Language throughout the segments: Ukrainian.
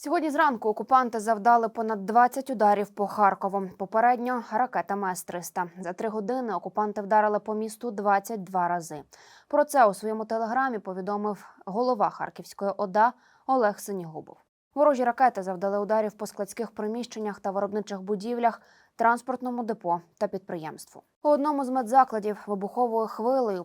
Сьогодні зранку окупанти завдали понад 20 ударів по Харкову. Попередньо ракетами С-300. За три години окупанти вдарили по місту 22 рази. Про це у своєму телеграмі повідомив голова Харківської ОДА Олег Синігубов. Ворожі ракети завдали ударів по складських приміщеннях та виробничих будівлях, транспортному депо та підприємству. У одному з медзакладів вибуховою хвилею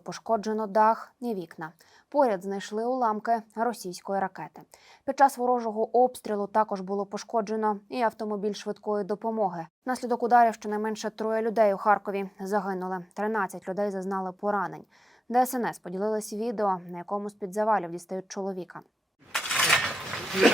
пошкоджено дах і вікна. Поряд знайшли уламки російської ракети. Під час ворожого обстрілу також було пошкоджено і автомобіль швидкої допомоги. Наслідок ударів щонайменше троє людей у Харкові загинули. 13 людей зазнали поранень. ДСНС поділились відео, на якому з під завалів дістають чоловіка. не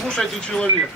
Слушайте человека.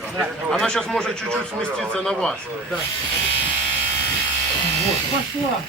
Она сейчас может чуть-чуть сместиться на вас. Вот, пошла.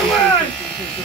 Давай!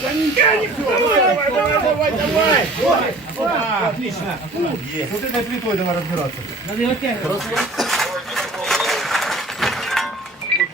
Давай, давай, давай, давай! Отлично! Вот этой плитой давай разбираться. Надо ее оттягивать.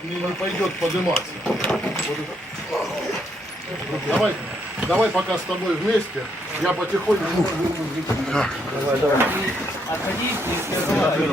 Не пойдет подниматься. Давай. Давай пока с тобой вместе. Я потихоньку.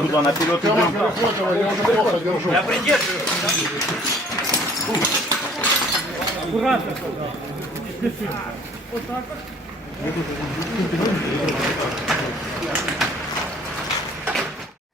Туда наперед Я вам перехватываю, я уже плохо держу.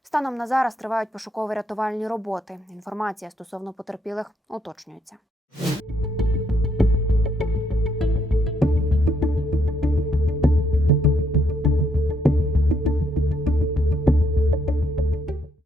Станом на зараз тривають пошуково-рятувальні роботи. Інформація стосовно потерпілих уточнюється.